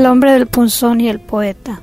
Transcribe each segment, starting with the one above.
El hombre del punzón y el poeta.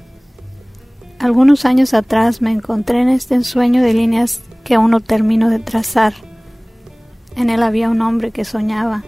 Algunos años atrás me encontré en este ensueño de líneas que aún no termino de trazar. En él había un hombre que soñaba.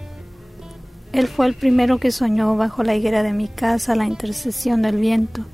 Él fue el primero que soñó bajo la higuera de mi casa la intercesión del viento.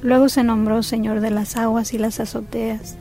Luego se nombró Señor de las aguas y las azoteas,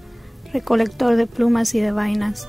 recolector de plumas y de vainas.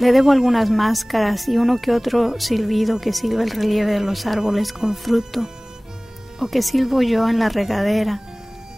Le debo algunas máscaras y uno que otro silbido que silba el relieve de los árboles con fruto, o que silbo yo en la regadera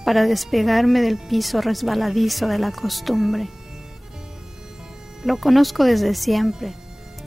para despegarme del piso resbaladizo de la costumbre. Lo conozco desde siempre,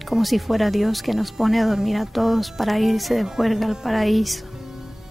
como si fuera Dios que nos pone a dormir a todos para irse de juerga al paraíso.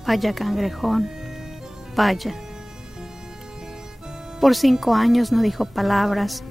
Vaya cangrejón, vaya. Por cinco años no dijo palabras,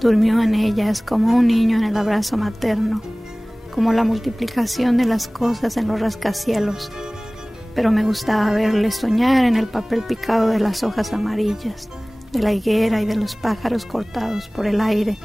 Durmió en ellas como un niño en el abrazo materno, como la multiplicación de las cosas en los rascacielos. Pero me gustaba verle soñar en el papel picado de las hojas amarillas, de la higuera y de los pájaros cortados por el aire.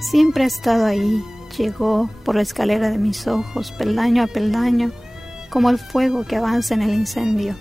Siempre ha estado ahí, llegó por la escalera de mis ojos, peldaño a peldaño, como el fuego que avanza en el incendio,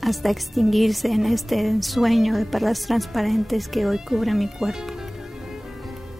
hasta extinguirse en este ensueño de perlas transparentes que hoy cubre mi cuerpo.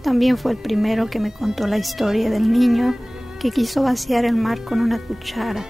También fue el primero que me contó la historia del niño que quiso vaciar el mar con una cuchara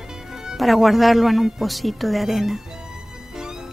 para guardarlo en un pocito de arena.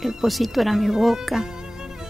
El pocito era mi boca,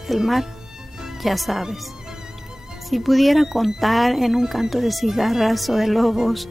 el mar, ya sabes. Si pudiera contar en un canto de cigarras o de lobos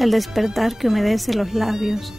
el despertar que humedece los labios,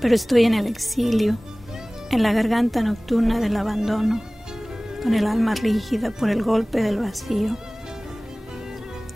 pero estoy en el exilio, en la garganta nocturna del abandono, con el alma rígida por el golpe del vacío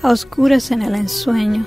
a oscuras en el ensueño,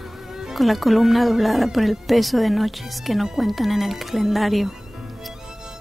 la columna doblada por el peso de noches que no cuentan en el calendario.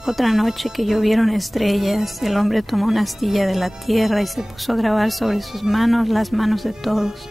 Otra noche que llovieron estrellas, el hombre tomó una astilla de la tierra y se puso a grabar sobre sus manos las manos de todos.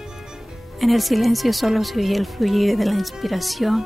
En el silencio solo se oía el fluir de la inspiración,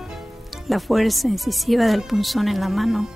la fuerza incisiva del punzón en la mano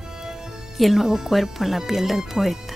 y el nuevo cuerpo en la piel del poeta.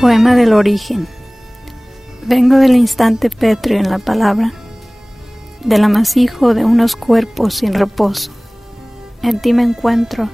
Poema del origen. Vengo del instante pétreo en la palabra, del amasijo de unos cuerpos sin reposo. En ti me encuentro,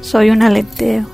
soy un aleteo,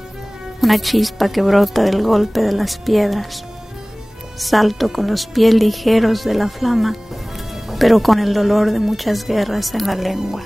una chispa que brota del golpe de las piedras. Salto con los pies ligeros de la flama, pero con el dolor de muchas guerras en la lengua.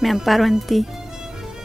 Me amparo en ti,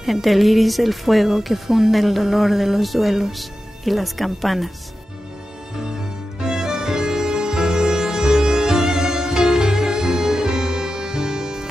entre el iris del fuego que funde el dolor de los duelos y las campanas.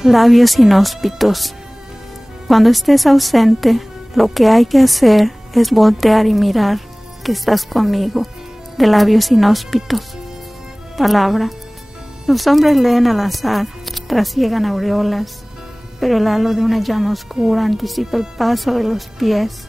Labios inhóspitos. Cuando estés ausente, lo que hay que hacer es voltear y mirar que estás conmigo, de labios inhóspitos. Palabra. Los hombres leen al azar, trasiegan aureolas, pero el halo de una llama oscura anticipa el paso de los pies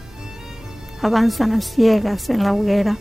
avanzan a ciegas en la hoguera.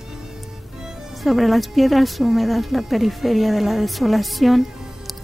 Sobre las piedras húmedas, la periferia de la desolación,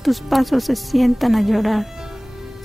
tus pasos se sientan a llorar.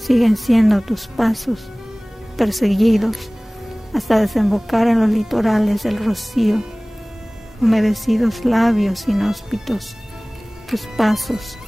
Siguen siendo tus pasos, perseguidos, hasta desembocar en los litorales del rocío. Humedecidos labios inhóspitos, tus pasos,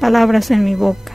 palabras en mi boca.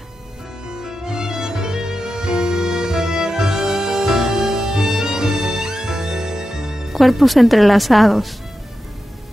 cuerpos entrelazados.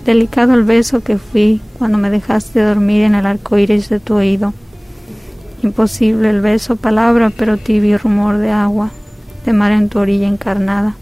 Delicado el beso que fui cuando me dejaste dormir en el arco iris de tu oído. Imposible el beso, palabra, pero tibio rumor de agua, de mar en tu orilla encarnada.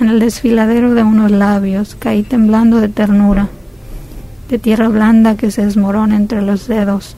En el desfiladero de unos labios caí temblando de ternura, de tierra blanda que se desmorona entre los dedos.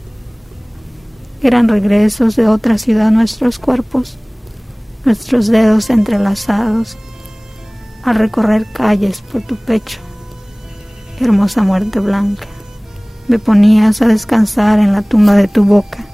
Eran regresos de otra ciudad nuestros cuerpos, nuestros dedos entrelazados a recorrer calles por tu pecho. Hermosa muerte blanca, me ponías a descansar en la tumba de tu boca.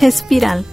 Espiral.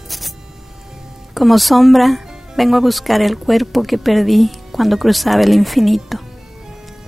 Como sombra, vengo a buscar el cuerpo que perdí cuando cruzaba el infinito.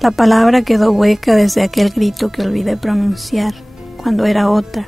La palabra quedó hueca desde aquel grito que olvidé pronunciar cuando era otra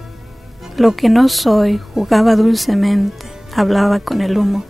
lo que no soy jugaba dulcemente, hablaba con el humo.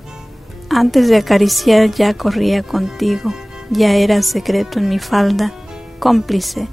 Antes de acariciar ya corría contigo, ya eras secreto en mi falda, cómplice,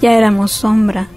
ya éramos sombra,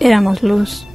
éramos luz.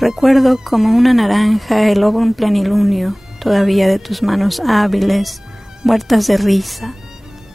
Recuerdo como una naranja el lobo en plenilunio, todavía de tus manos hábiles, muertas de risa,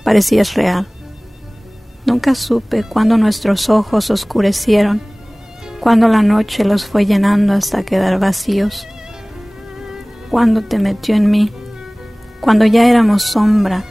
parecías real. Nunca supe cuándo nuestros ojos oscurecieron, cuando la noche los fue llenando hasta quedar vacíos, cuando te metió en mí, cuando ya éramos sombra,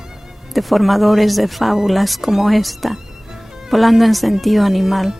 deformadores de fábulas como esta, volando en sentido animal,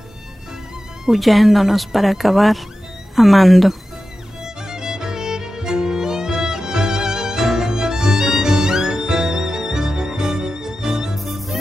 huyéndonos para acabar amando.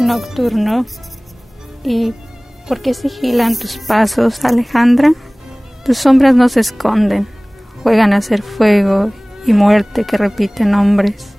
Nocturno ¿Y por qué sigilan tus pasos, Alejandra? Tus sombras no se esconden, juegan a ser fuego y muerte que repiten nombres.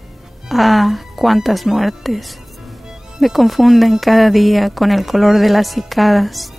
Ah, cuántas muertes. Me confunden cada día con el color de las cicadas,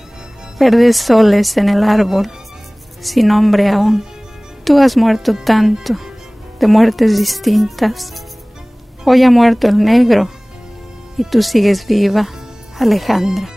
verdes soles en el árbol, sin nombre aún. Tú has muerto tanto, de muertes distintas. Hoy ha muerto el negro y tú sigues viva, Alejandra.